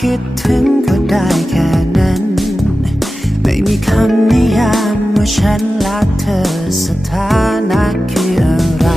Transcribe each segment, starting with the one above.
คิดถึงก็ได้แค่นั้น ไม่มีคำนิยามว่าฉันและเธอสถานะคืออะไร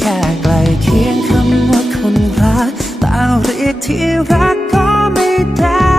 แค่ใกลเคียงคำว่าคนรักแต่เรียกที่รักก็ไม่ได้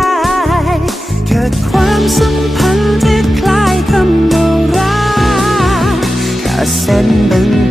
เกิดความสัมพันธ์ที่คล้ายคำว่ารักแค่เส้น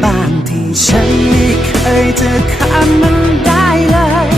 บางๆที่ฉันไม่เคยจะข้ามมันได้เลย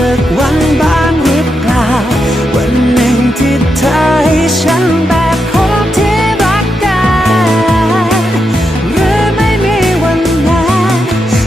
สักวันบ้างหรือเปล่า วันหนึ่งที่เธอให้ฉันแบบคนที่รักกันหรือไม่มีวันนั้น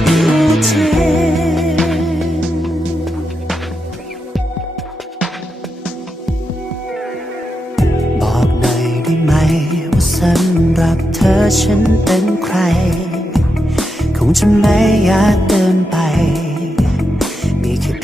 อยู่ที่บอกหน่อยได้ไหมว่าสำหรับเธอฉันเป็นใคร คงจะไม่อยากเดินไป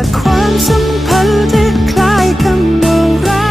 แค่ความสัมพันธ์ที่คล้ายคำว่ารั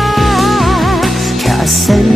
กแค่เส้น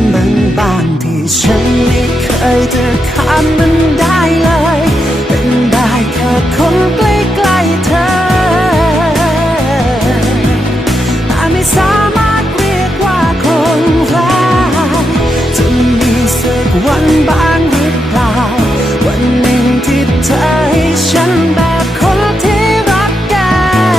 บางๆที่ฉันไม่เคยจะข้ามมันได้เลย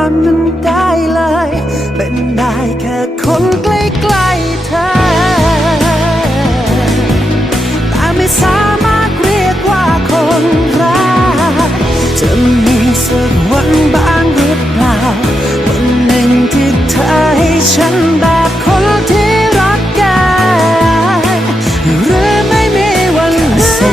ามมันได้เลย เป็นได้แค่คนใกล้ๆเธอ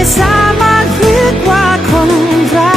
ไม่สามารถเรียกว่าคนรั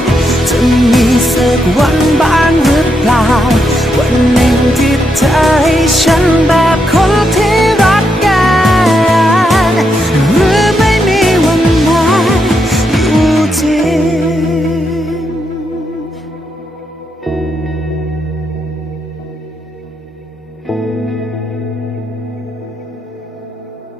กจะมีสักวันบ้างหรือเปล่าวันหนึ่งที่เธอ